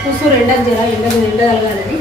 ఎండకు జర ఎండకు ఎండ కలగాలని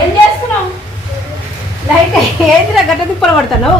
ఏం చేస్తున్నావు? లైట్ ఏంటిరా గట్ట తిప్పలు పడతాను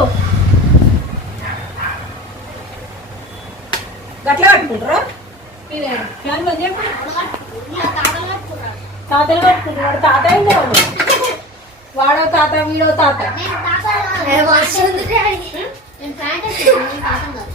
గట్ల కట్టుకుంటారా ఫ్యాన్ బంద్. తాతలు కట్టుకుంటారు వాడు తాత అయిందా వాడు? వాడో తాత వీడో తాత.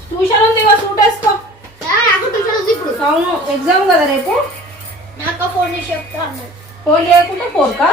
ట్యూషన్ ఉంది ఇగో సూట్ వేసుకో. ఎగ్జామ్ కదా రేపు? నాకు ఫోన్ చేసి చెప్తా అన్నాడు ఫోన్ చేయకుంటే ఫోన్ కా?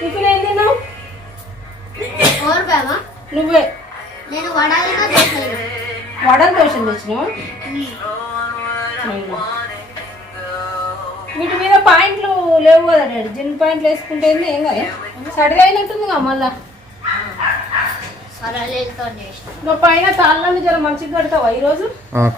టిఫిన్ ఏం తిన్నావు? బామా నువ్వే. నేను చేసాను. వడలు దోశ తెచ్చినావు? వీటి మీద పాయింట్లు లేవు కదా డాడీ. జిన్ పాయింట్లు వేసుకుంటే ఏం కదా. సడిగా అయినట్టుందిగా మళ్ళా. నువ్వు పైన తాళ్ళని జర మంచిగా కడతావా ఈరోజు?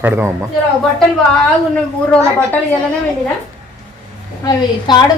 కడదామమ్మా. జర బట్టలు బాగున్నాయి మూడు రోజుల బట్టలు ఇవ్వాలనే వెళ్ళినా అవి తాడు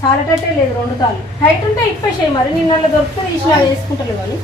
సాలటట్టే లేదు రెండు తాళ్ళు. టైట్ ఉంటే ఇప్పేసాయి మరి నిన్న అలా దొరికితే తీసిన వేసుకుంటారు కానీ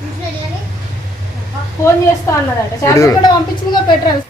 ఫోన్ చేస్తా అన్నాడట చార్జర్ కూడా పంపించిందిగా పెట్రోల్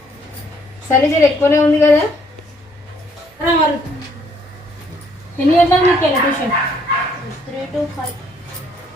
సరిజర్ ఎక్కువనే ఉంది కదా. మరి. ఎన్ని గంటలకు మీకు వెళ్ళి tuition three to five.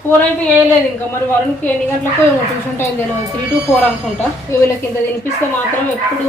Four అయితే వేయలేదు ఇంకా. మరి వరుణ్కి ఎన్ని గంటలకు ఏమో ట్యూషన్ టైం తెలియదు త్రీ టు ఫోర్ అనుకుంటా. వీళ్ళకి ఇంత తినిపిస్తే మాత్రం ఎప్పుడు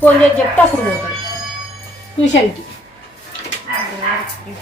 ఫోన్ చేసి చెప్తే అప్పుడు పోతాడు ట్యూషన్కి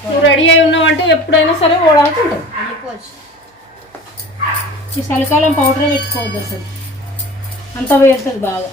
నువ్వు రెడీ అయి ఉన్నావంటే ఎప్పుడైనా సరే పోవడానికి ఉంటుంది. ఈ చలికాలం పౌడరే పెట్టుకోవద్దు అసలు. అంత వేరుతుంది బాగా.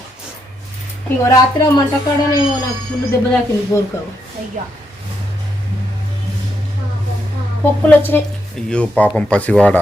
ఇగో రాత్రి ఆ మంటకాడనేమో నాకు ఫుల్ దెబ్బ తాకింది గోరుకావు అయ్యా. పప్పులు వచ్చినాయి. అయ్యో పాపం పసివాడ?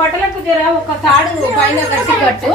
బట్టలకు జర ఒక తాడు పైన కట్టి. కట్టు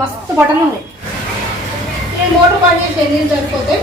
మస్తు బట్టలు ఉన్నాయి. నేను మోటార్ పని చేసి నీళ్ళు సరిపోతే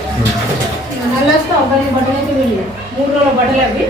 నల్లస్తా ఒక బట్టలు అయితే వెళ్ళి. మూడు రోజుల బట్టలు అవి.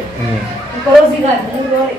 ఒక రోజు కాదు మూడు రోజులు.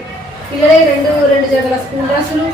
పిల్లలే రెండు రెండు జతల స్కూల్ డ్రెస్సులు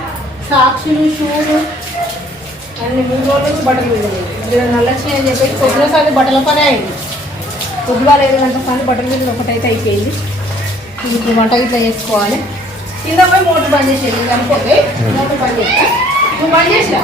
సాక్షులు షూలు. అన్ని మూడు రోజులకు బట్టలు ఇక్కడ నల్లచ్చినాయి అని చెప్పి పొద్దున సారి బట్టల పని అయింది. ఐదు గంటల పని బట్టల మీద ఒకటైతే అయిపోయింది. ఇప్పుడు వంట గిట్ల చేసుకోవాలి. కింద పోయి మోటార్ బంద్ చేసేది ఇది అనుకోతే మోటార్ బంద్ చేస్తా. నువ్వు బంద్ చేసిరా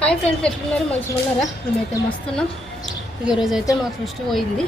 హాయ్ ఫ్రెండ్స్ ఎట్లున్నారు? మంచిగా ఉన్నారా మేమైతే మస్తున్నాం. ఇక రోజు అయితే మాకు ఫస్ట్ పోయింది.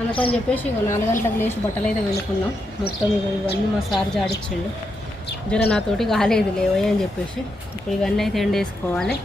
అందుకని చెప్పేసి ఇక నాలుగు గంటలకు లేచి బట్టలు అయితే వెళ్ళుకున్నాం మొత్తం ఇక ఇవన్నీ మా సార్ జాడిచ్చిండు. జర నాతోటి కాలేదు లేవయ్య అని చెప్పేసి. ఇప్పుడు ఇవన్నీ అయితే ఎండేసుకోవాలి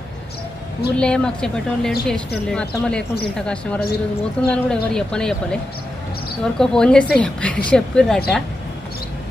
ఊర్లో మాకు చెప్పేటోళ్ళు లేడు చేసేటోళ్ళు లేడు. అత్తమ్మ లేకుంటే ఇంత కష్టం. రోజు ఈరోజు పోతుందని కూడా ఎవరు చెప్పనే చెప్పలే. ఎవరికో ఫోన్ చేస్తే చెప్ప చెప్పిర్రట.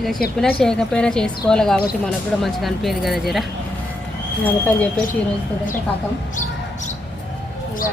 ఇక చెప్పినా చేయకపోయినా చేసుకోవాలి కాబట్టి మనకు కూడా మంచిగా అనిపించేది కదా జర. అందుకని చెప్పేసి ఈరోజు అయితే కథం.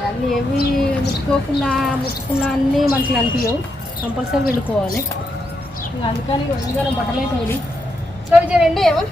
అన్నీ ఏవి ముట్టుకోకుండా ముట్టుకున్నా అన్నీ మంచిగా అనిపించవు. కంపల్సరీ వెళ్ళుకోవాలి అందుకని అందరం బట్టలే సో విజయ్ రెండే ఏమో?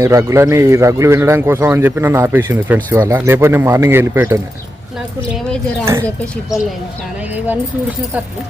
ఈ రగ్గులని ఈ రగ్గులు వినడం కోసం అని చెప్పి నన్ను ఆపేసింది ఫ్రెండ్స్ ఇవాళ. లేకపోతే నేను మార్నింగ్ వెళ్ళిపోయాను నాకు లేవే జరా అని చెప్పేసి ఇబ్బంది అయింది. చాలా ఇవన్నీ చూడిచిన తట్లు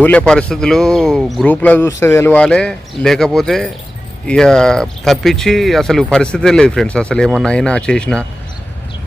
ఊళ్ళో పరిస్థితులు గ్రూప్లో చూస్తే తెలవాలి లేకపోతే ఇక తప్పించి అసలు పరిస్థితి లేదు ఫ్రెండ్స్ అసలు ఏమన్నా అయినా చేసినా.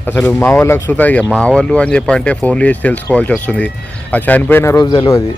అసలు మా వాళ్ళకి సుతా ఇక మా వాళ్ళు అని చెప్పి అంటే ఫోన్లు చేసి తెలుసుకోవాల్సి వస్తుంది. ఆ చనిపోయిన రోజు తెలియదు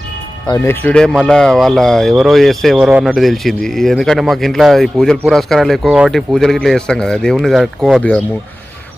నెక్స్ట్ డే మళ్ళీ వాళ్ళ ఎవరో చేస్తే ఎవరో అన్నట్టు తెలిసింది. ఎందుకంటే మాకు ఇంట్లో ఈ పూజలు పురస్కారాలు ఎక్కువ కాబట్టి పూజలు ఇట్లా చేస్తాం కదా దేవుణ్ణి తట్టుకోవద్దు కదా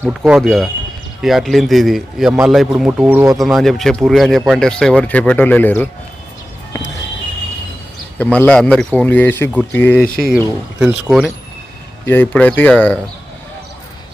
ముట్టుకోవద్దు కదా. ఇక అట్లింత ఇది. ఇక మళ్ళీ ఇప్పుడు ముట్టు ఊడు పోతుందా అని చెప్పి చెప్పురు అని చెప్పి అంటే వస్తే ఎవరు చెప్పేటోళ్ళే లేరు. మళ్ళీ అందరికి ఫోన్లు చేసి గుర్తు చేసి తెలుసుకొని ఇక ఇప్పుడైతే ఇక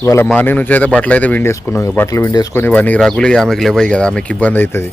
ఇవాళ మార్నింగ్ నుంచి అయితే బట్టలు అయితే విండేసుకున్నాం. బట్టలు విండేసుకొని ఇవన్నీ రగులు ఇక ఆమెకి లేవయి కదా ఆమెకి ఇబ్బంది అవుతుంది.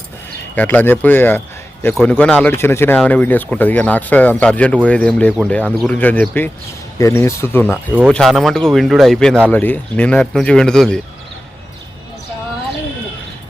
అట్లా అని చెప్పి ఇక కొన్ని కొన్ని ఆల్రెడీ చిన్న చిన్న ఆమెనే విండేసుకుంటుంది. ఇక నాకు అంత అర్జెంట్ పోయేది ఏం లేకుండే. అందు గురించి అని చెప్పి ఇక నీస్తున్నా ఓ చాలా మటుకు విండు అయిపోయింది ఆల్రెడీ. నిన్నటి నుంచి విండుతుంది.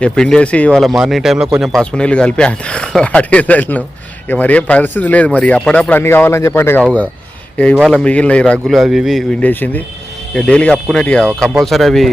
ఇక పిండేసి ఇవాళ మార్నింగ్ టైంలో కొంచెం పసుపు నీళ్ళు కలిపి అడిగే తల్లినాం ఇక మరి ఏం పరిస్థితి లేదు మరి. అప్పుడప్పుడు అన్నీ కావాలని చెప్పంటే కావు కదా. ఇక ఇవాళ మిగిలిన ఈ రగ్గులు అవి ఇవి విండేసింది. ఇక డైలీ ఇక కంపల్సరీ అవి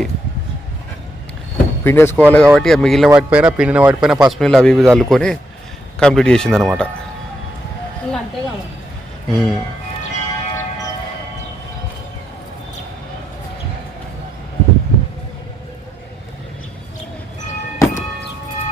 పిండేసుకోవాలి కాబట్టి మిగిలిన వాటిపైన పిండిన వాటిపైన పసుపు నీళ్ళు అవి ఇవి చల్లుకొని కంప్లీట్ చేసింది అనమాట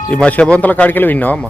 ఈ మత్స్య బొంతల కాడికెళ్ళి విన్నావా అమ్మా?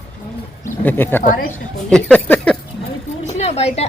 బయట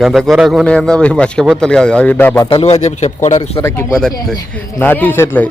గంధకూరకునే ఏందో మత్స్యబొంతలు కాదు. అవి నా బట్టలు అని చెప్పి చెప్పుకోవడానికి ఇస్తే నాకు ఇబ్బంది అవుతుంది. నా టీ షర్ట్లు.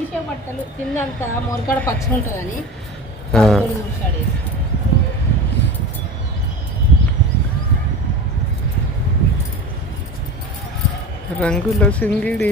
రంగుల సింగిడి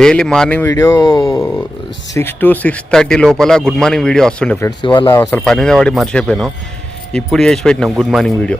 daily morning video six to six thirty లోపల గుడ్ మార్నింగ్ వీడియో వస్తుండే ఫ్రెండ్స్. ఇవాళ అసలు పని మీద పడి మర్చిపోయాను. ఇప్పుడు చేసి పెట్టినాం గుడ్ మార్నింగ్ వీడియో.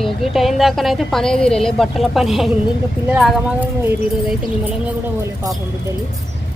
ఇంక గిట్ దాకానైతే పని తీరలే బట్టల పని అయింది. ఇంకా పిల్లలు ఆగమాగం పోయి ఈరోజు అయితే నిమ్మలంగా కూడా పోలే పాపం బిడ్డలు.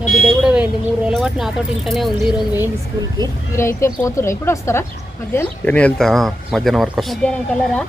నా బిడ్డ కూడా పోయింది. మూడు రోజుల పాటు నాతో ఇంట్లోనే ఉంది. ఈరోజు పోయింది స్కూల్కి. మీరైతే పోతురా ఇప్పుడు వస్తారా? నేను వెళ్తా? మధ్యాహ్నం వరకు వస్తా. మధ్యాహ్నం కలరా?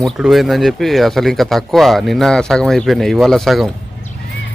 ముట్టుడు పోయిందని చెప్పి అసలు ఇంకా తక్కువ. నిన్న సగం అయిపోయినాయి ఇవాళ సగం.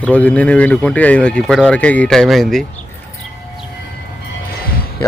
రోజు నిన్ను వండుకుంటే ఇప్పటి వరకే ఈ టైం అయింది.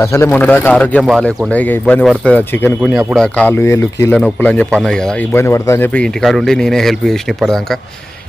అసలే మొన్నదాకా ఆరోగ్యం బాగాలేకుండా ఇక ఇబ్బంది పడుతుంది చికెన్ కొని అప్పుడు ఆ కాళ్ళు ఏళ్ళు కీళ్ళ నొప్పులు అని చెప్పి అన్నది కదా. ఇబ్బంది పడుతుంది అని చెప్పి ఇంటికాడ ఉండి నేనే హెల్ప్ చేసిన ఇప్పటిదాకా.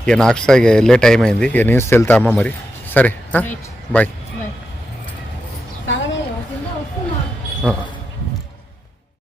ఇక నాకు ఇక వెళ్ళే టైం అయింది. ఇక నేను వెళ్తామా మరి. సరే బాయ్